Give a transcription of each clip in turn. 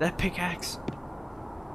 That pickaxe?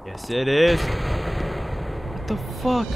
Yes, it is. What the fuck?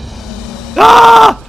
Ah!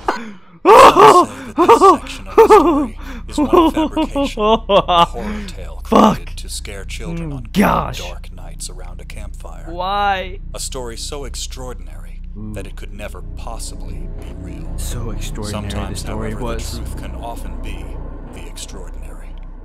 Some say that this section of the story is one fabrication, a horror tale Fuck. created to scare children Mm, on gosh. dark nights around a campfire. Why? A story so extraordinary that it could never possibly be real. So extraordinary Sometimes, the story however, was. the truth can often be the extraordinary.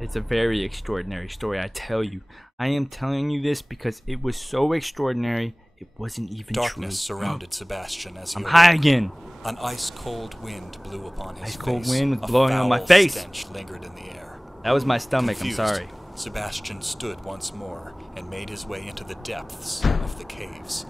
It's a very extraordinary story, I tell you. I am telling you this because it was so extraordinary, it wasn't even Darkness true. surrounded Sebastian as he I'm awoke. high again. An ice-cold wind blew upon his Ice cold face. wind was A blowing on my face. stench lingered in the air. That was my stomach, Confused, I'm sorry. Sebastian stood once more and made his way into the depths of the caves.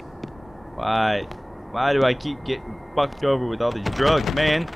Why? Why do I keep getting fucked over with all these drugs, man?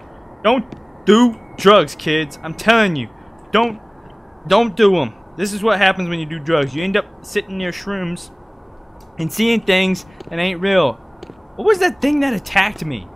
Don't do drugs, kids. I'm telling you. Don't don't do them. This is what happens when you do drugs. You end up sitting near shrooms and seeing things that ain't real. What was that thing that attacked me?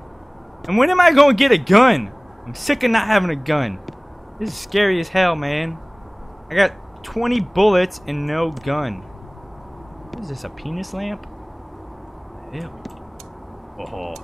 And when am I going to get a gun? I'm sick of not having a gun. This is scary as hell, man. I got 20 bullets and no gun. What is this, a penis lamp? Ew. Oh,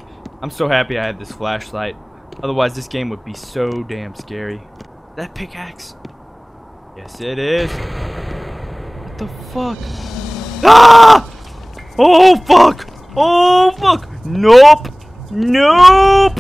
I'm so happy I had this flashlight. Otherwise, this game would be so damn scary. That pickaxe? Yes, it is. What the fuck? Ah! Oh, fuck! Oh, fuck! Nope! Nope!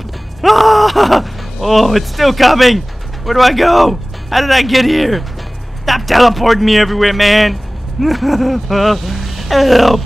Ah! Oh, it's still coming! Where do I go? How did I get here? Stop teleporting me everywhere, man! help!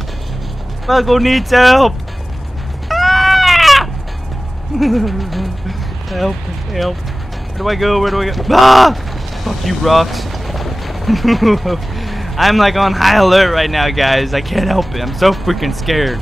Puggle needs help! Ah! help, help. Where do I go? Where do I go? Ah! Fuck you, rocks. I'm like on high alert right now, guys. I can't help it. I'm so freaking scared.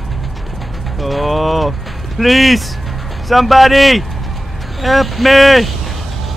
Oh, please, somebody, help me.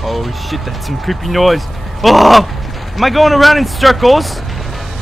Oh shit, that's some creepy noise. Oh, am I going around in circles?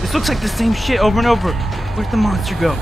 This looks like the same shit over and over. Where'd the monster go?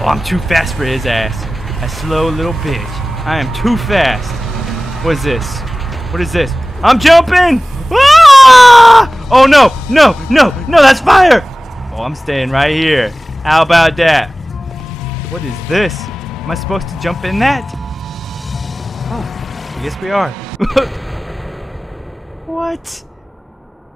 Oh, I'm too fast for his ass. That slow little bitch. I am too fast. What is this? What is this? I'm jumping! Ah! Oh no, no, no, no, that's fire! Oh, I'm staying right here. How about that? What is this? Am I supposed to jump in that? Oh, I guess we are. what?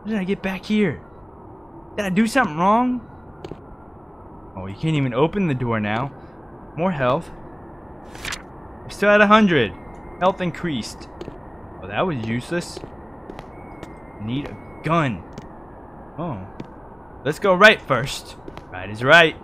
How did I get back here? Did I do something wrong? Oh, you can't even open the door now. More health. We're still at 100. Health increased. Oh, that was useless. Need a gun. Oh. Let's go right first. Right is right.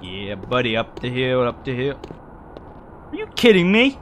Yeah, buddy. Up the hill, up the hill. Are you kidding me?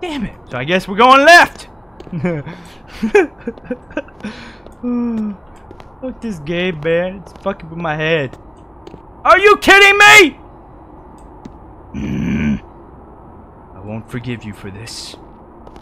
Damn it. So I guess we're going left. Fuck this game, man. It's fucking with my head. Are you kidding me? I won't forgive you for this.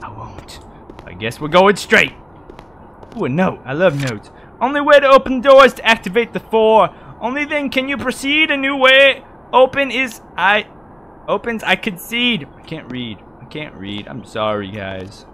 I won't. I guess we're going straight. Ooh, a note. I love notes. Only way to open the door is to activate the four. Only then can you proceed. A new way open is I opens. I concede. I can't read. I can't read. I'm sorry, guys.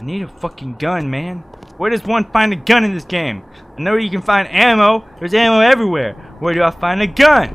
I need a fucking gun, man. Where does one find a gun in this game? I know you can find ammo. There's ammo everywhere. Where do I find a gun?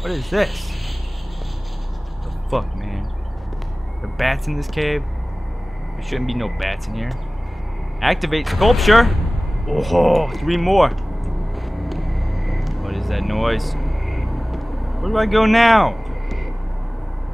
What is this? The fuck, man? There are bats in this cave? There shouldn't be no bats in here. Activate sculpture. Oh, three more. What is that noise? Where do I go now?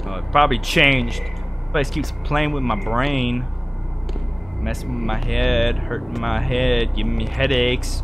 Oh, it probably changed. This place keeps playing with my brain. Messing with my head, hurting my head, giving me headaches.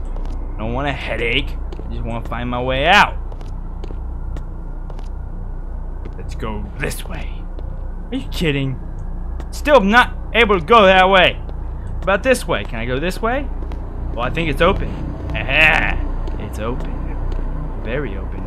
I don't want a headache. I just want to find my way out. Let's go this way. Are you kidding? Still not able to go that way. About this way. Can I go this way? Well, I think it's open. It's open. Very open.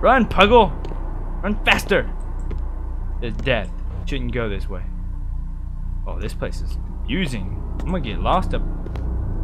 Run, Puggle! Run faster! There's death. Shouldn't go this way. Oh, this place is confusing. I'm gonna get lost up.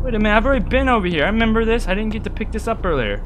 Wait a minute, I've already been over here. I remember this. I didn't get to pick this up earlier.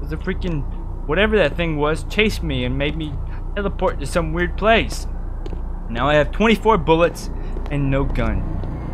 There's a freaking whatever that thing was chased me and made me teleport to some weird place. Now I have 24 bullets and no gun.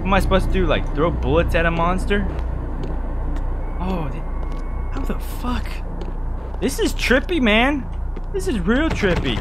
Am I supposed to do? Like throw bullets at a monster? Oh, how the fuck? This is trippy, man. This is real trippy.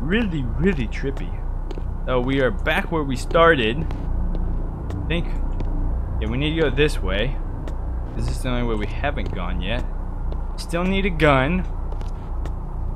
Really, really trippy. So we are back where we started. I think. Yeah, we need to go this way. This is the only way we haven't gone yet. Still need a gun.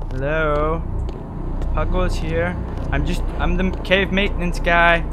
Hello? Puggle's here. I'm just, I'm the cave maintenance guy.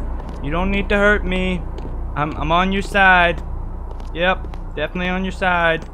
You don't need to hurt me. I'm, I'm on your side. Yep, definitely on your side.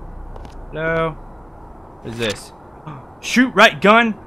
Hello? What is this? Shoot right gun.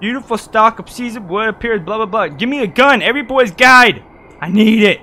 Beautiful stock of seasoned wood appears, blah blah blah. Give me a gun, every boy's guide. I need it.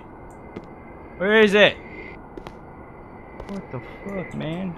Where is it? What the fuck, man?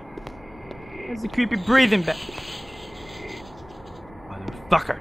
Where's the creepy breathing back? Motherfucker.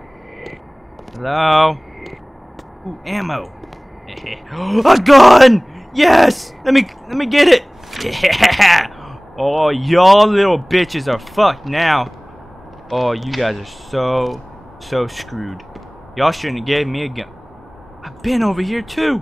Hello? Ooh, ammo. a gun! Yes! Let me let me get it! Yeah! Oh, y'all little bitches are fucked now. Oh, you guys are so, so screwed. Y'all shouldn't have gave me a gun. I've been over here too.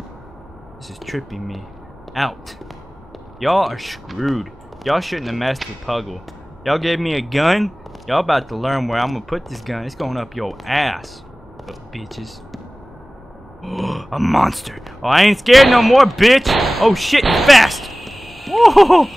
This is tripping me out. Y'all are screwed. Y'all shouldn't have messed with Puggle. Y'all gave me a gun. Y'all about to learn where I'm gonna put this gun. It's going up your ass. Little bitches. a monster. Oh, I ain't scared no more, bitch. Oh shit, fast. Whoa.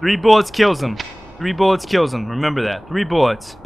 Three bullets kills him. Three bullets kills him. Remember that. Three bullets.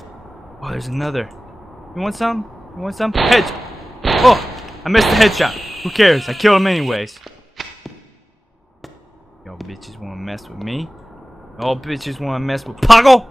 Oh, there's another. You want some? You want some? Head. Oh, I missed the headshot. Who cares? I killed him anyways. Y'all bitches want to mess with me? Y'all bitches want to mess with Puggle?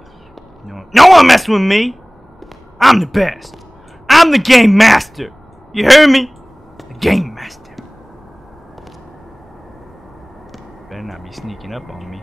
No, no one mess with me. I'm the best. I'm the game master. You hear me? Game master. Better not be sneaking up on me.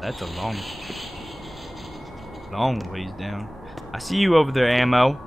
That's a long, long ways down. I see you over there, ammo.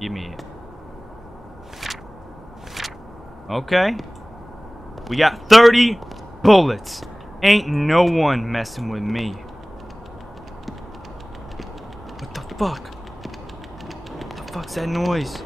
Give me it. Okay. We got 30 bullets. Ain't no one messing with me. What the fuck? Fuck's that noise?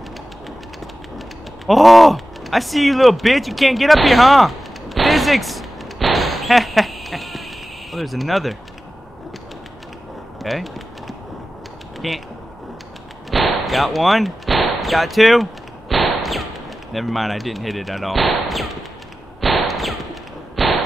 Oh! I see you, little bitch. You can't get up here, huh? Physics! oh, there's another. Okay. Can't. Got one. Got two. Never mind, I didn't hit it at all.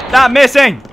Stop missing!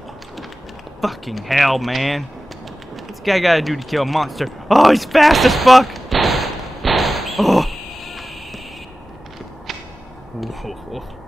Fucking hell, man. This guy gotta do to kill a monster? Oh, he's fast as fuck! Oh! Ooh.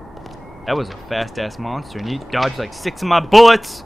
That was a fast-ass monster, and he dodged like six of my bullets!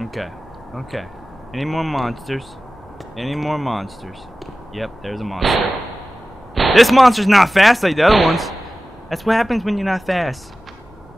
Okay, okay. Any more monsters? Any more monsters? Yep, there's a monster. This monster's not fast like the other ones. That's what happens when you're not fast.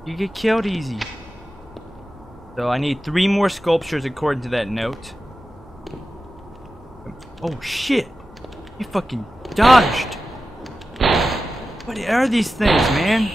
You get killed easy. So I need three more sculptures according to that note. Oh shit! You fucking dodged! What are these things, man?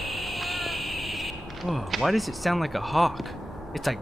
Why does it sound like a hawk? It's like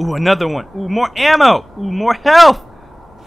Ooh, another one. Ooh, more ammo! Ooh, more health!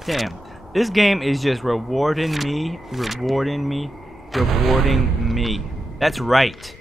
Damn. This game is just rewarding me, rewarding me, rewarding me. That's right.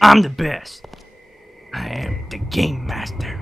I'm the best. I am the game master.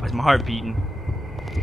Why's my heart beating?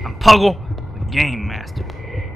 I'm Puggle, the game master.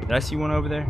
Did I see one over there?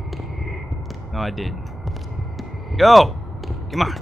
No, I didn't. Go! Come on.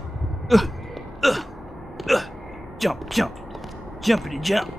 Uh. Jump, jump. Jumpity jump.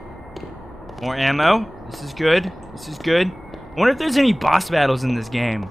More ammo. This is good. This is good. I wonder if there's any boss battles in this game.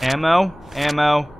Ammo, ammo,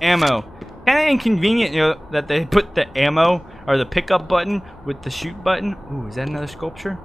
ammo. Kind of inconvenient, you know, that they put the ammo or the pickup button with the shoot button. Ooh, is that another sculpture?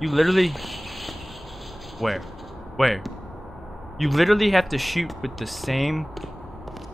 You literally... Where? Where? You literally have to shoot with the same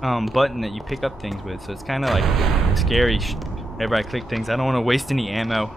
um, button that you pick up things with, so it's kind of like scary whenever I click things. I don't want to waste any ammo.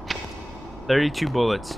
32 bullets.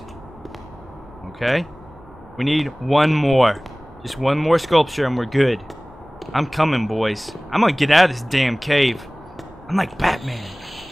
Okay. We need one more. Just one more sculpture and we're good. I'm coming, boys. I'm gonna get out of this damn cave. I'm like Batman,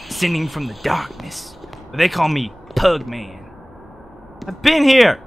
sending from the darkness. But they call me Pugman. I've been here!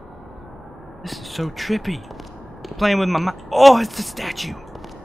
This is so trippy. Playing with my mind. Oh, it's the statue.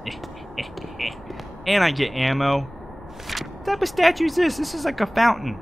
and I get ammo. What type of statue is this? This is like a fountain.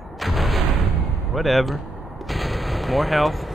Whatever. More health.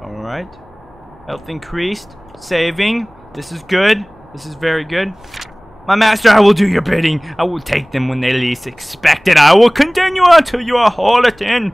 Alright. Health increased. Saving. This is good. This is very good. My master, I will do your bidding. I will take them when they least expect it. I will continue until you are whole again.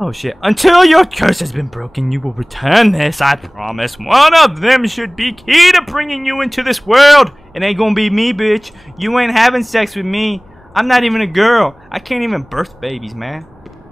Oh shit. Until your curse has been broken, you will return this, I promise. One of them should be key to bringing you into this world. It ain't gonna be me, bitch. You ain't having sex with me. I'm not even a girl. I can't even birth babies, man.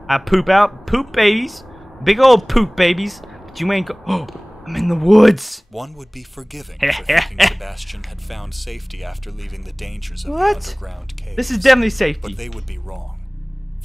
I poop out poop babies. Big old poop babies. But you ain't go- Oh, I'm in the woods. One would be forgiving for thinking Sebastian had found safety after leaving the dangers of What? the underground caves. This is definitely safety. But they would be wrong.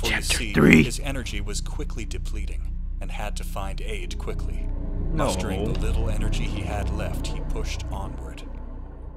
For you Chapter see, three. his energy was quickly depleting and had to find aid quickly. No. Mustering the little energy he had left, he pushed onward.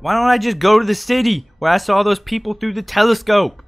Why don't I just go to the city where I saw those people through the telescope?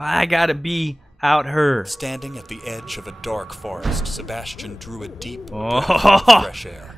I gotta be out her. Standing at the edge of a dark forest, Sebastian drew a deep Oh. breath of fresh air.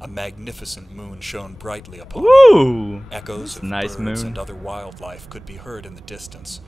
A magnificent moon shone brightly upon him. Woo! Echoes of nice birds moon. and other wildlife could be heard in the distance.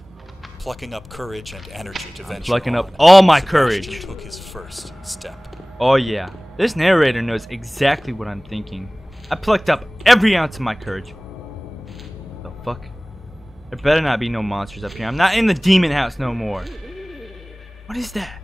Plucking up courage and energy to venture plucking up all my Sebastian courage. took his first step. Oh yeah, this narrator knows exactly what I'm thinking. I plucked up every ounce of my courage. The fuck? There better not be no monsters up here. I'm not in the demon house no more. What is that?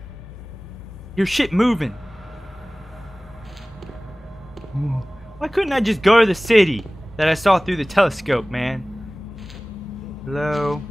Your shit moving. Ooh, Why couldn't I just go to the city that I saw through the telescope, man? Hello?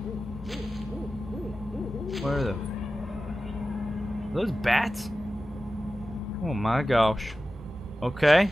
Where are the... Are those bats? Oh my gosh. Okay.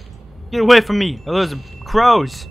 Get away from me. Oh, those are crows.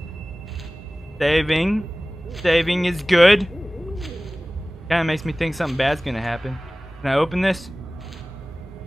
Saving. Saving is good. Kinda makes me think something bad's gonna happen. Can I open this?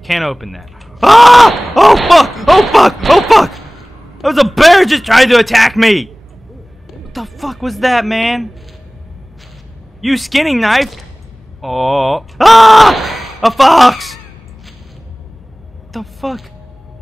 Can't open that. Ah! Oh fuck! Oh fuck! Oh fuck! That was a bear just trying to attack me! What the fuck was that, man? You skinning knife? Oh. Ah! A fox! The fuck?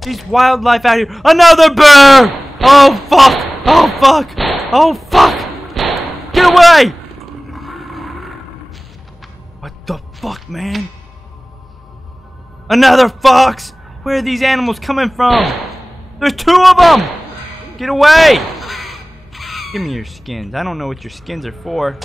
These wildlife out here. Another bear! Oh fuck! Oh fuck! Oh fuck! Get away! What the fuck, man? Another fox! Where are these animals coming from? There's two of them! Get away! Give me your skins. I don't know what your skins are for,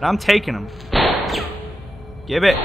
but I'm taking them. Give it.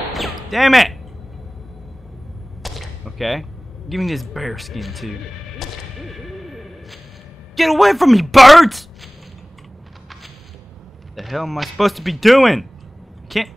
Damn it! Okay. Give me this bear skin too. Get away from me, birds! The hell am I supposed to be doing? Can't.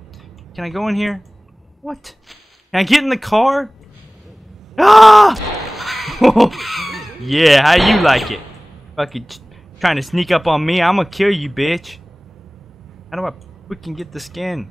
Can I go in here? What? Can I get in the car? Ah! yeah, how you like it? Fucking trying to sneak up on me? I'm gonna kill you, bitch. How do I freaking get the skin?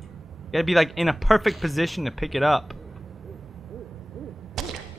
Gotta be like in a perfect position to pick it up.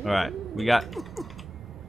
Alright, we got...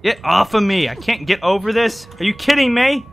Get off of me! I can't get over this! Are you kidding me?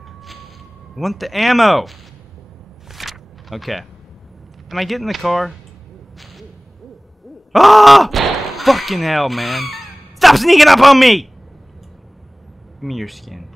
I want the ammo! Okay. Can I get in the car? Ah! Fucking hell, man. Stop sneaking up on me! Give me your skin.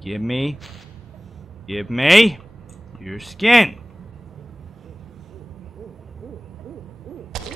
Give me. Give me your skin.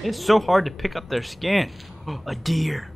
It's so hard to pick up their skin. A deer.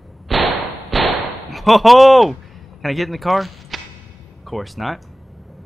Whoa! Can I get in the car? Of course not.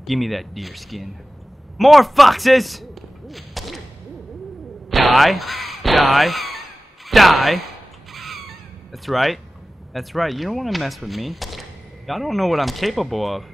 Give me that deer skin. More foxes! Die. Die. Die. That's right. That's right. You don't want to mess with me. I don't know what I'm capable of.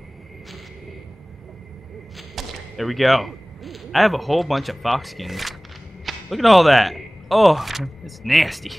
There we go. I have a whole bunch of fox skins. Look at all that. Oh, it's nasty.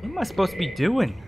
What am I supposed to be doing?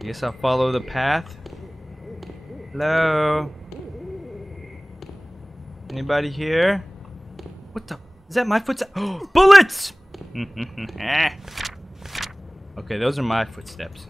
I guess I'll follow the path. Hello? Anybody here? What the? Is that my footsteps? Bullets! okay, those are my footsteps.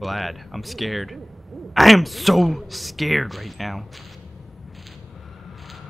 Glad. I'm scared. I am so scared right now.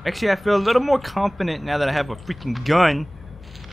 Actually, I feel a little more confident now that I have a freaking gun.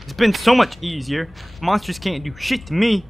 It's been so much easier. Monsters can't do shit to me.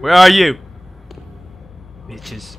Where are you? Bitches.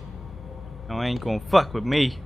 No, ain't gonna fuck with me.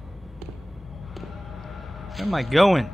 Where am I going?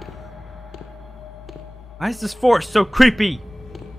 Why is this forest so creepy?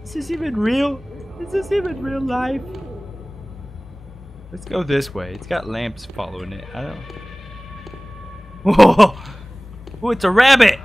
Is this even real? Is this even real life? Let's go this way. It's got lamps following it. I don't. Whoa! Oh, it's a rabbit!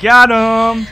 Got him!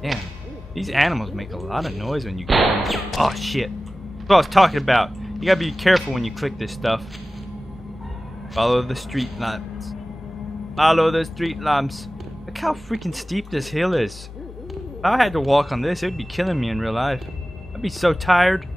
Damn, these animals make a lot of noise when you get them. Oh shit! That's what I was talking about. You gotta be careful when you click this stuff. Follow the street lamps. Follow the street lamps. Look how freaking steep this hill is. If I had to walk on this, it would be killing me in real life. I'd be so tired.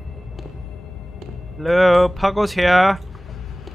Hello, Puggles here.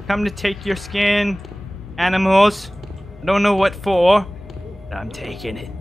Come to take your skin. Animals. I don't know what for. I'm taking it.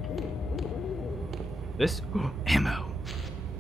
This? Oh, ammo.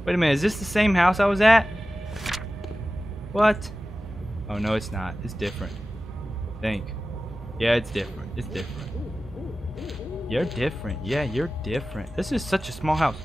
Wait a minute, is this the same house I was at? What? Oh no, it's not. It's different. I think. Yeah, it's different. It's different. You're different. Yeah, you're different. This is such a small house.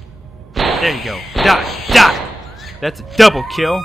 There you go. Die! Die! That's a double kill.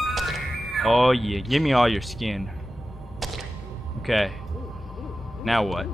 Oh yeah, give me all your skin. Okay. Now what?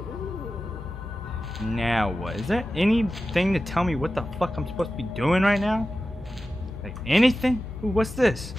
Now what? Is there anything to tell me what the fuck I'm supposed to be doing right now? Like anything? Ooh, what's this?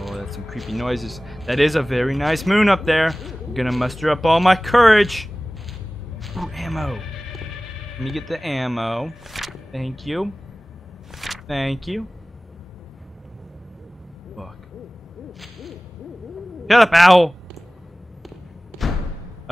Oh, that's some creepy noises. That is a very nice moon up there. I'm gonna muster up all my courage. Ooh, ammo. Let me get the ammo. Thank you. Thank you. Fuck. Shut up, owl!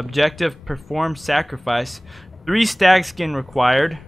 Objective, perform sacrifice. Three stag skin required.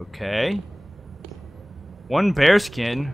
Okay. One bear skin.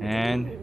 And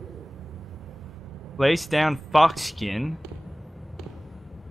place down fox skin.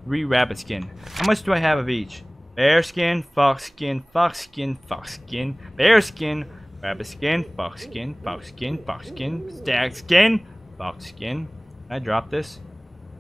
Three rabbit skin. How much do I have of each? Bear skin, fox skin, fox skin, fox skin, bear skin, rabbit skin, fox skin, fox skin, fox skin, stag skin, fox skin, can I drop this?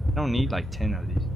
I don't need like 10 of these.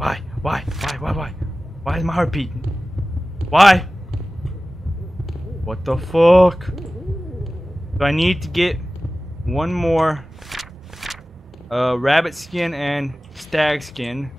Why? Why? Why? Why? Why? Why is my heart beating? Why? What the fuck? Do I need to get one more uh, rabbit skin and stag skin?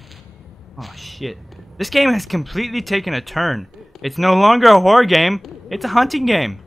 Oh shit. This game has completely taken a turn. It's no longer a horror game. It's a hunting game.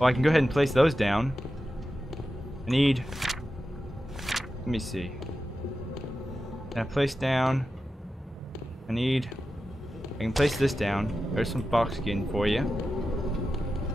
Well, I can go ahead and place those down. I need let me see. I place down? I need... I can place this down. There's some fox skin for you.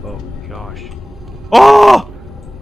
Oh, gosh. Oh!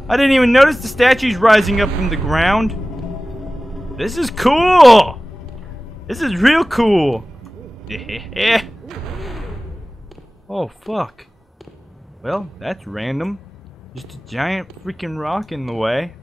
I didn't even notice the statues rising up from the ground. This is cool! This is real cool! oh, fuck. Well, that's random. Just a giant freaking rock in the way.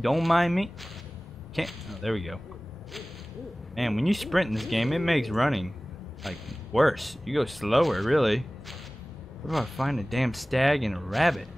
Don't mind me. Can't. Oh, there we go. Man, when you sprint in this game, it makes running like worse. You go slower, really. What do I find a damn stag and a rabbit?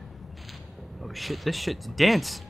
Oh shit, this shit's dense.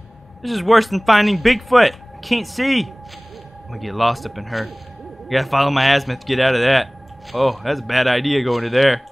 This is worse than finding Bigfoot. I can't see. I'm gonna get lost up in her. I gotta follow my azimuth to get out of that. Oh, that's a bad idea going to there.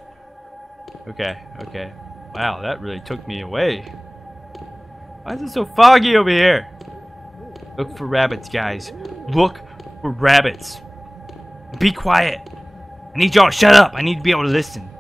Okay, okay. Wow, that really took me away. Why is it so foggy over here? Look for rabbits, guys. Look rabbits. Be quiet. I need y'all to shut up. I need to be able to listen.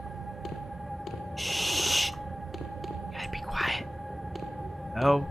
Shh. Gotta be quiet. Oh.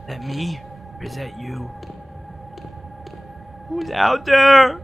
Is that me? Or is that you? Who's out there?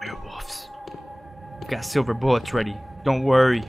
Werewolves. I've got silver bullets ready. Don't worry.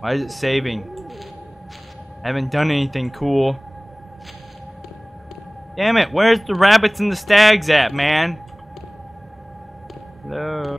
Why is it saving? I haven't done anything cool. Damn it, where's the rabbits and the stags at, man? Hello?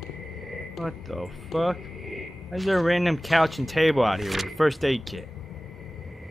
What the fuck? Why is there a random couch and table out here with a first aid kit?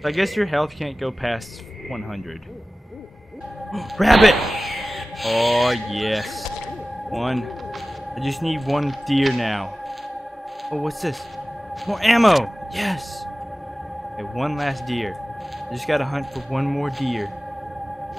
So I guess your health can't go past 100. Rabbit! Oh, yes. One. I just need one deer now. Oh, what's this? More ammo! Yes! Okay, one last deer. I just gotta hunt for one more deer.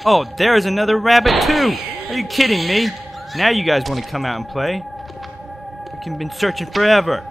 Oh, there's another rabbit too! Are you kidding me? Now you guys want to come out and play. We can been searching forever.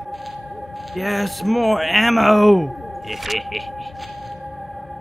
Yes, more ammo!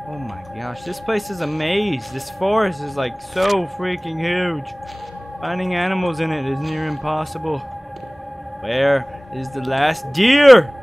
oh my gosh, this place is a maze. This forest is like so freaking huge. Finding animals in it is near impossible. Where is the last deer?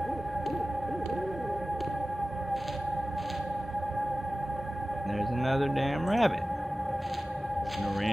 There's another damn rabbit.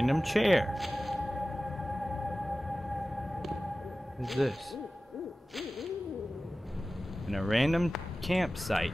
Random chair. What's this? In a random campsite.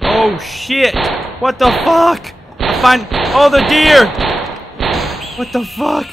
Oh shit! What the fuck? I find oh the deer! What the fuck?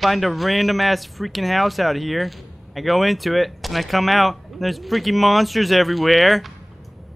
Find a random ass freaking house out here. I go into it and I come out and there's freaking monsters everywhere.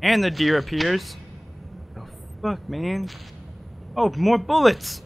And the deer appears. The fuck, man? Oh, more bullets!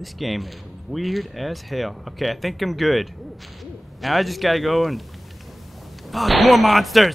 This game is weird as hell. Okay, I think I'm good. Now I just gotta go and... Fuck, more monsters!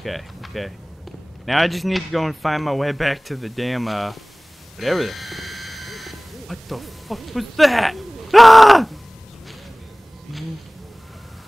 Okay, okay. Now I just need to go and find my way back to the damn, uh... Whatever the... What the fuck was that? Ah!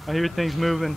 I hear things moving.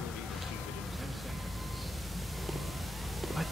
What?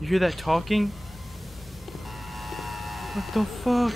You hear that talking? What the fuck?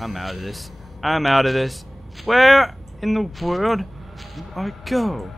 I'm out of this. I'm out of this. Where in the world do I go?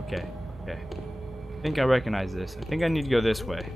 Okay, okay. I think I recognize this. I think I need to go this way.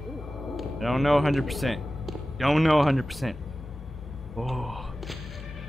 I don't know 100%. Don't know 100%. Oh.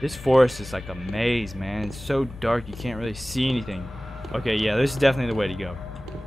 This forest is like a maze, man. It's so dark you can't really see anything. Okay, yeah, this is definitely the way to go.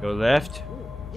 Go left,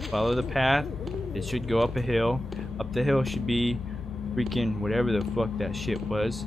follow the path. It should go up a hill. Up the hill should be freaking whatever the fuck that shit was.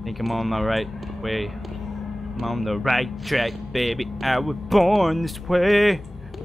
I think I'm on the right way. I'm on the right track, baby. I was born this way.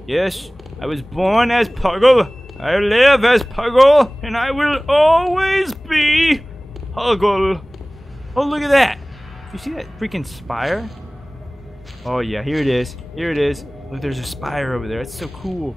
Yes, I was born as Puggle. I live as Puggle, and I will always be Puggle. Oh, look at that. You see that freaking spire? Oh, yeah, here it is. Here it is. Look, there's a spire over there. It's so cool.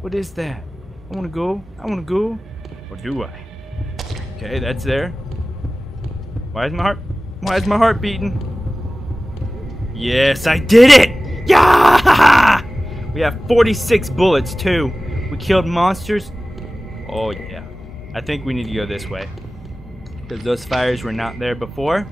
What is that? I want to go. I want to go. Or do I? Okay, that's there. Why is my heart... Why is my heart beating? Yes, I did it! Yeah! We have 46 bullets, too. We killed monsters. Oh, yeah. I think we need to go this way. Because those fires were not there before.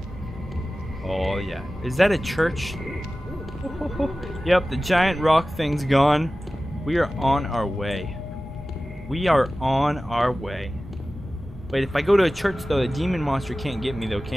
Oh, yeah. Is that a church? yep, the giant rock thing's gone. We are on our way. We are on our way. Wait, if I go to a church, though, the demon monster can't get me, though, can